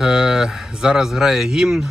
Е, зараз грає гімн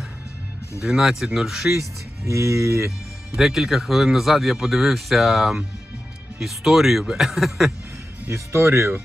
12.06 і декілька хвилин назад я подивився історію, історію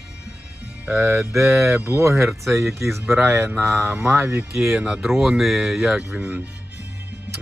е, де блогер, цей, який збирає на мавіки, на дрони, як він.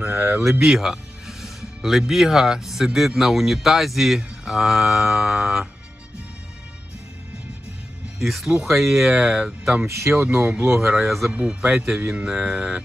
е, Лебіга. Лебіга сидить на унітазі і слухає там ще одного блогера, я забув Петя, він е,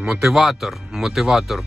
мотиватор. мотиватор.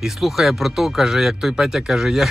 І слухає про то, каже, як той Петя каже, я,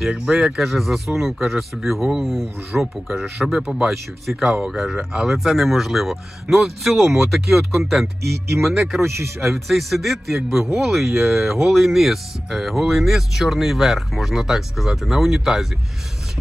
якби я каже, засунув каже, собі голову в жопу, каже, що б я побачив, цікаво каже, але це неможливо. Ну, в цілому, отакий от контент. І, і мене, коротше, а цей сидить, якби голий, е, голий низ, е, голий низ, чорний верх, можна так сказати, на унітазі.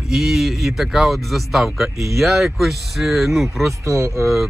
І, і така от заставка. І я якось, е, ну, просто е,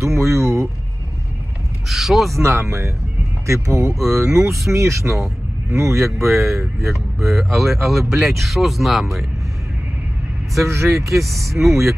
думаю, що з нами? Типу, е, ну смішно. Ну, якби, якби, але, але, блядь, що з нами? Це вже якесь, ну, як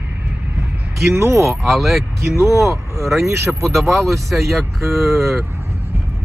кіно, але кіно раніше подавалося як е,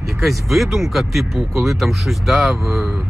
якась видумка, типу, коли там щось дав. Е,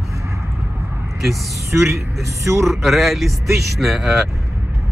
якесь сюр, сюрреалістичне. Е,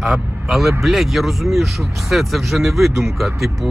а, але, блядь, я розумію, що все це вже не видумка. Типу,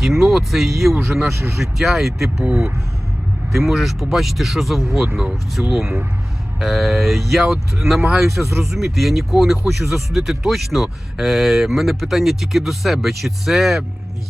кіно це і є вже наше життя, і, типу, ти можеш побачити що завгодно в цілому. Е, я от намагаюся зрозуміти, я нікого не хочу засудити точно. Е, мене питання тільки до себе, чи це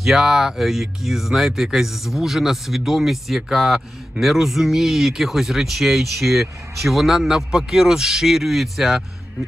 я, е, знаєте, якась звужена свідомість, яка не розуміє якихось речей, чи, чи вона навпаки розширюється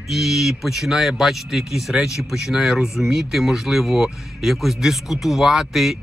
і починає бачити якісь речі, починає розуміти, можливо, якось дискутувати.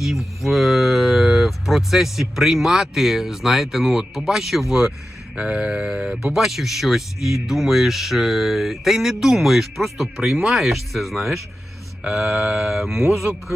І в, е, в процесі приймати, знаєте, ну от побачив, е, побачив щось і думаєш, е, та й не думаєш, просто приймаєш це, знаєш. Мозок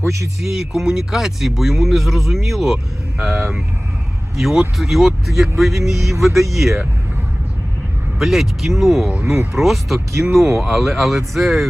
хоче цієї комунікації, бо йому не зрозуміло. І от, і от якби він її видає. Блять, кіно, ну просто кіно, але, але це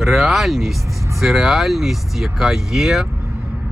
реальність, це реальність, яка є,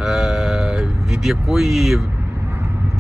е, від якої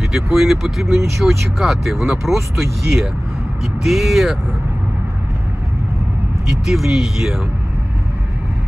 від якої не потрібно нічого чекати. Вона просто є. І ти, і ти в ній є.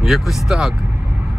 Якось так.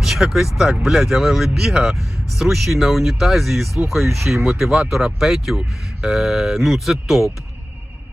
Якось так, блять, але Лебіга, срущий на унітазі і слухаючий мотиватора Петю, е, ну це топ.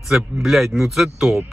Це, блядь, ну це топ.